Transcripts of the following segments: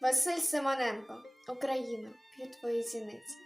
Василь Симоненко, Україна, п'ю твої зіниці.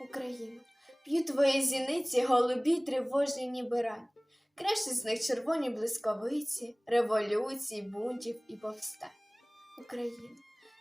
Україна, п'ю твої зіниці, голубі тривожні ніби рань. Краще з них червоні блисковиці, революцій, бунтів і повстань. Україна,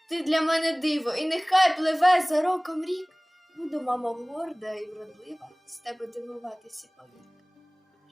ти для мене диво, і нехай пливе за роком рік. Буду, мамо, горда і вродлива, з тебе дивуватися повік.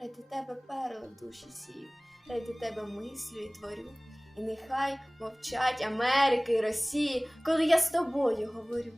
Ради тебе перли в душі сію, ради тебе мислю і творю. І нехай мовчать Америки Росії, коли я з тобою говорю.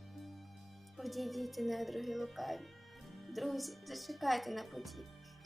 Одійдіть, недруги лукаві, друзі, зачекайте на поті.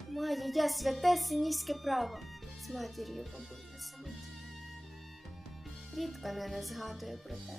Маю я святе синівське право з матір'ю побудь на самоті. Рідко не згадує про тебе.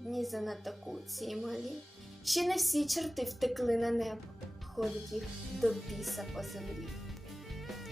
Дні занадто куці і малі. Ще не всі черти втекли на небо, ходять їх до біса по землі.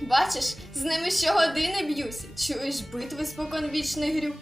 Бачиш, з ними щогодини б'юся, чуєш битви споконвічний грюк.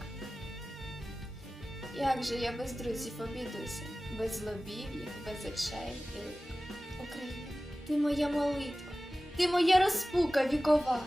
Як же я без друзів обійдуся, без злобів'їх, без очей і. Україна, ти моя молитва, ти моя розпука вікова,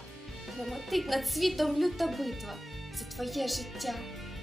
Гремотить над світом люта битва за твоє життя,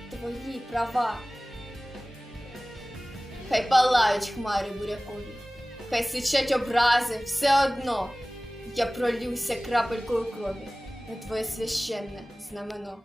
твої права. Хай палають хмари бурякові, хай сичать образи, все одно. Я пролюся крапелькою крові на твоє священне знамено.